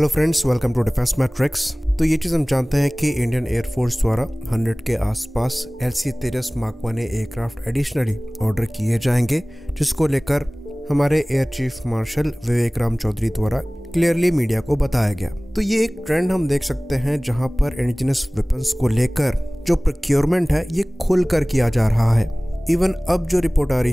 Hello friends welcome to defence matrix तो ये चीज़ हम जानते हैं कि इंडियन एयरफोर्स द्वारा 100 के आसपास L C Tejas mark one aircraft additionally order किए जाएँगे, जिसको लेकर हमारे air chief marshal Vivek Ram Chaudhari द्वारा क्लियरली मीडिया को बताया गया। तो ये एक ट्रेंड हम देख सकते हैं जहाँ पर इंडिजिनस वेपन्स को लेकर जो प्रोक्योरमेंट है, ये खुल कर किया जा रहा है। इवन अब जो रिपोर्ट आ रही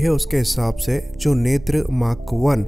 है, उसके हिसाब से जो नेत्र मार्क वन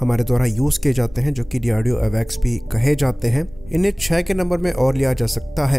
हमारे द्वारा यूज़ किए जाते हैं, जो कि डीआरडीओ अवैक्स भी कहे जाते हैं। इन्हें छः के नंबर में और लिया जा सकता है।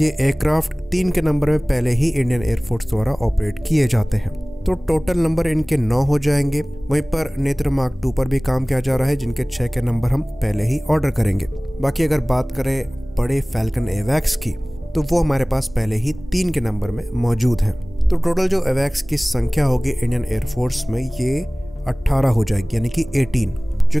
ये एयरक्राफ्ट तीन के नंबर में पहले ही इंडियन एयरफोर्स द्वारा ऑपरेट किए जाते हैं। तो टोटल नंबर इनके नौ हो जाएँगे। वहीं पर नेत्र मार्क टू पर भी काम किया जा रहा है, जिनके छः के नंबर हम पहले ही ऑर्डर करेंगे। बाकी अगर बात करें बड़े फैल्कन एवैक्स की तो वो हमारे पास पहले ही तीन के नंबर में मौजूद हैं। तो टोटल जो एवैक्स की संख्या होगी इंडियन एयरफोर्स में, ये 18 हो जाएगी, यानी कि 18 जो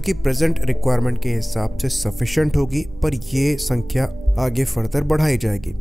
कि प्रेजेंट रिक्वायरमेंट के हिसाब से सफिशेंट होगी, पर ये संख्या आगे फर्दर बढ़ाई जाएगी।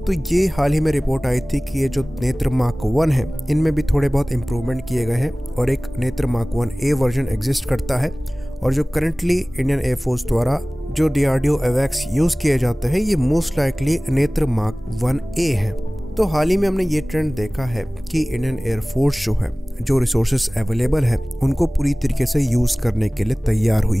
तो ये हाल ही में रिपोर्ट आई थी कि ये जो नेत्र मार्क वन है, इनमें भी थोड़े बहुत इम्प्रूवमेंट किए गए हैं और एक Netra mark one A version exist करता है और जो करंटली इंडियन एयरफोर्स द्वारा जो डी आर डी ओ एवैक्स यूज़ किए जाते हैं, ये most likely Netra mark one A है। तो हाल ही में हमने ये ट्रेंड देखा है कि इंडियन एयरफोर्स जो है जो रिसोर्सेज अवेलेबल हैं, उनको पूरी तरीके से यूज़ करने के लिए तैयार हुई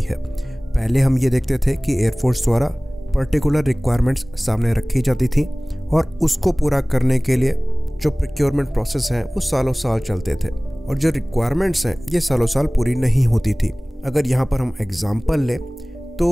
है। पहले हम ये देखते थे कि एयरफोर्स द्वारा पर्टिकुलर रिक्वायरमेंट्स सामने रखी जाती थी और उसको पूरा करने के लिए जो प्रिक्योरमेंट प्रोसेस हैं, वो सालों साल चलते थे और जो रिक्वायरमेंट्स हैं, ये सालों साल पूरी नहीं होती थी। अगर यहाँ पर हम एग्ज़ाम्पल लें तो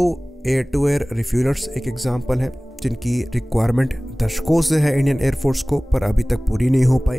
एयर टू एयर रिफ्यूलर्स एक एग्ज़ाम्पल है, जिनकी रिक्वायरमेंट दशकों से है इंडियन एयरफोर्स को, पर अभी तक पूरी नहीं हो पाई।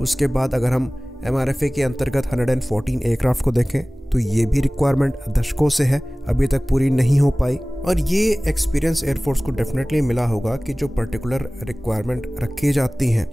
उसके बाद अगर हम एमआरएफए के अंतर्गत 114 एयरक्राफ्ट को देखें तो ये भी रिक्वायरमेंट दशकों से है, अभी तक पूरी नहीं हो पाई। और ये एक्सपीरियंस एयरफोर्स को डेफिनेटली मिला होगा कि जो पर्टिकुलर रिक्वायरमेंट रखी जाती हैं,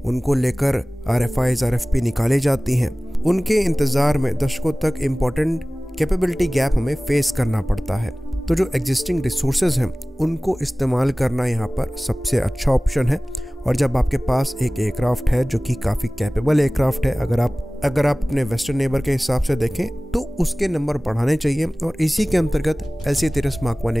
उनको लेकर R F Is R F P निकाली जाती हैं। उनके इंतज़ार में दशकों तक इम्पोर्टेंट कैपेबिलिटी गैप हमें फेस करना पड़ता है। तो जो एग्जिस्टिंग रिसोर्सेज हैं, उनको इस्तेमाल करना यहाँ पर सबसे अच्छा ऑप्शन है। और जब आपके पास एक एयरक्राफ्ट है जो कि काफ़ी कैपेबल एयरक्राफ्ट है, अगर आप अगर आप अपने वेस्टर्न नेबर के हिसाब से देखें तो उसके नंबर बढ़ाने चाहिए और इसी के अंतर्गत L C Tejas mark one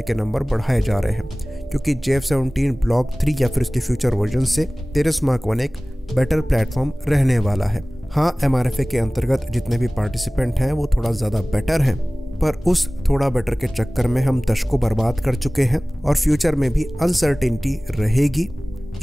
के नंबर बढ़ाए जा रहे हैं, क्योंकि J F seventeen block three या फिर उसके फ्यूचर वर्जन से तेरस मार्क वन एक बेटर प्लेटफॉर्म रहने वाला है। हाँ एम के अंतर्गत जितने भी पार्टिसिपेंट हैं, वो थोड़ा ज़्यादा बेटर हैं, पर उस थोड़ा बेटर के चक्कर में हम दशकों बर्बाद कर चुके हैं और फ्यूचर में भी अनसर्टिनिटी रहेगी।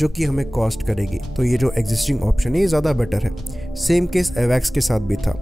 जो कि हमें कॉस्ट करेगी। तो ये जो एग्जिस्टिंग ऑप्शन है, ये ज़्यादा बेटर है। सेम केस एवैक्स के साथ भी था।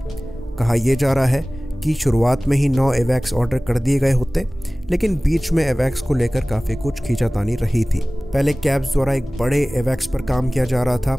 कहा यह जा रहा है कि शुरुआत में ही नौ एवैक्स ऑर्डर कर दिए गए होते, लेकिन बीच में एवैक्स को लेकर काफ़ी कुछ खींचातानी रही थी। पहले कैब्स द्वारा एक बड़े एवैक्स पर काम किया जा रहा था,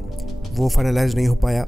वो फाइनलाइज नहीं हो पाया।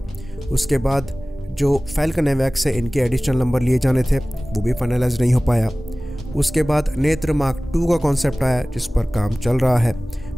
उसके बाद जो फैल्कन एवैक्स है, इनके एडिशनल नंबर लिए जाने थे, वो भी फाइनलाइज नहीं हो पाया। उसके बाद नेत्र मार्क टू का कॉन्सेप्ट आया, जिस पर काम चल रहा है।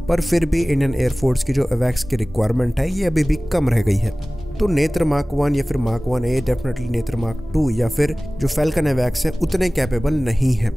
पर फिर भी इंडियन एयरफोर्स की जो अवैक्स की रिक्वायरमेंट है, ये अभी भी कम रह गई है। तो नेत्र मार्क वन या फिर mark one A definitely Netra mark two या फिर जो फैल्कन एवैक्स है, उतने कैपेबल नहीं है।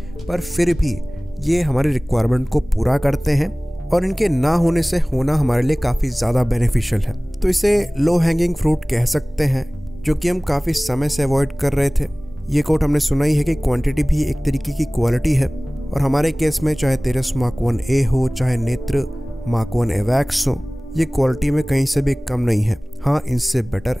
पर फिर भी ये हमारी रिक्वायरमेंट को पूरा करते हैं और इनके ना होने से होना हमारे लिए काफ़ी ज़्यादा बेनिफिशियल है। तो इसे लो हैंगिंग फ्रूट कह सकते हैं, जो कि हम काफ़ी समय से अवॉइड कर रहे थे। ये कोट हमने सुना ही है कि क्वांटिटी भी एक तरीके की क्वालिटी है। और हमारे केस में चाहे तेरस मार्क वन ए हो, चाहे नेत्र मार्क वन एवैक्स हो, ये क्वालिटी में कहीं से भी कम नहीं है। हाँ इनसे बेटर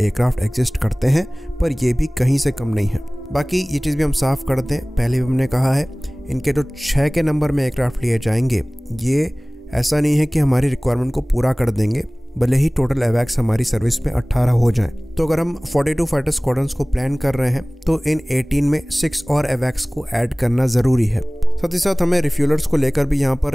एयरक्राफ्ट एग्जिस्ट करते हैं, पर ये भी कहीं से कम नहीं है। बाकी ये चीज़ भी हम साफ़ कर दें, पहले भी हमने कहा है, इनके जो छः के नंबर में एयरक्राफ्ट लिए जाएँगे। ये ऐसा नहीं है कि हमारी रिक्वायरमेंट को पूरा कर देंगे, भले ही टोटल एवैक्स हमारी सर्विस में 18 हो जाएँ। तो अगर हम 42 फाइटर स्क्वाड्रंस को प्लान कर रहे हैं तो इन 18 में सिक्स और एवैक्स को ऐड करना ज़रूरी है। साथ ही साथ हमें रिफ्यूलर्स को लेकर भी यहाँ पर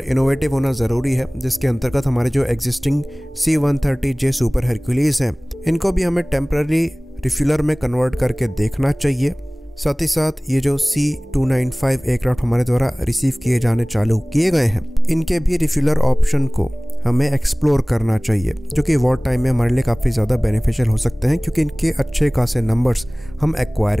इनोवेटिव होना ज़रूरी है, जिसके अंतर्गत हमारे जो existing C one thirty J super Hercules हैं, इनको भी हमें टेम्प्ररी रिफ्यूलर में कन्वर्ट करके देखना चाहिए। साथ ही साथ ये जो C two nine five aircraft हमारे द्वारा रिसीव किए जाने चालू किए गए हैं, इनके भी रिफ्यूलर ऑप्शन को हमें एक्सप्लोर करना चाहिए, जो कि वॉर टाइम में हमारे लिए काफ़ी ज़्यादा बेनिफिशियल हो सकते हैं, क्योंकि इनके अच्छे खासे नंबर्स हम एक्वायर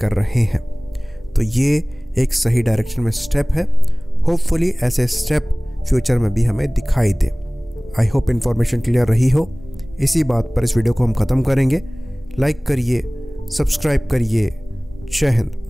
कर रहे हैं। तो ये एक सही डायरेक्शन में स्टेप है। होपफुली ऐसे स्टेप फ्यूचर में भी हमें दिखाई दे। आई होप इन्फॉर्मेशन क्लियर रही हो। इसी बात पर इस वीडियो को हम ख़त्म करेंगे। लाइक करिए सब्सक्राइब करिए। जय हिंद।